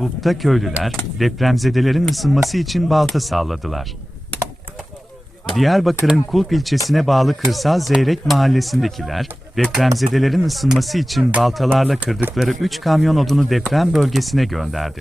Kulp'ta köylüler, depremzedelerin ısınması için balta salladılar. Diyarbakır'ın Kulp ilçesine bağlı Kırsal Zeyrek mahallesindekiler, depremzedelerin ısınması için baltalarla kırdıkları 3 kamyon odunu deprem bölgesine gönderdi.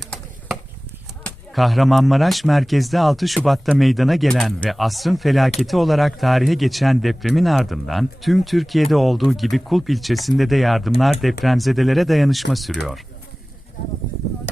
Kahramanmaraş merkezde 6 Şubat'ta meydana gelen ve asrın felaketi olarak tarihe geçen depremin ardından tüm Türkiye'de olduğu gibi Kulp ilçesinde de yardımlar depremzedelere dayanışma sürüyor.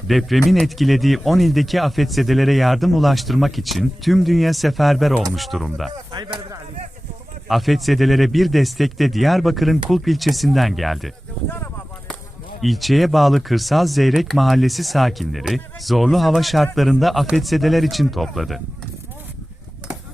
Depremin etkilediği 10 ildeki afetzedelere yardım ulaştırmak için tüm dünya seferber olmuş durumda. Afetzedelere bir destek de Diyarbakır'ın Kulp ilçesinden geldi. İlçeye bağlı Kırsal Zeyrek Mahallesi sakinleri, zorlu hava şartlarında afetzedeler için topladı.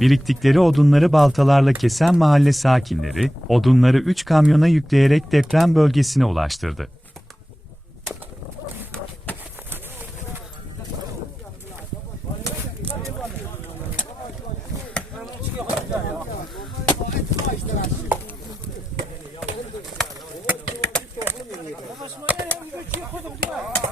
Biriktikleri odunları baltalarla kesen mahalle sakinleri, odunları 3 kamyona yükleyerek deprem bölgesine ulaştırdı.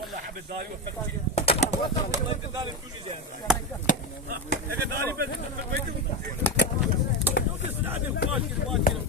والله حب الداري وفقت والله حب الداري كل جزء هذا داري بس بيت شو تستعمل باكر باكر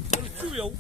شو يوم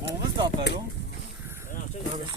Boğumuz da atıyor.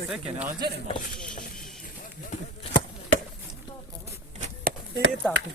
Seken acele mi? İyi takip.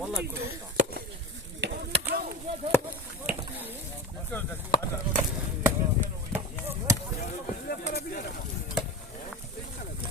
Vallahi kuruldu.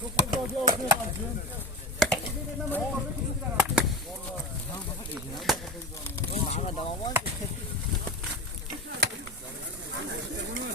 Çok fazla bir altına kalkıyor.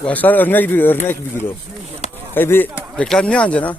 Başlar örnek bir örnek bir kilo. Hey bir reklam niye anca ha?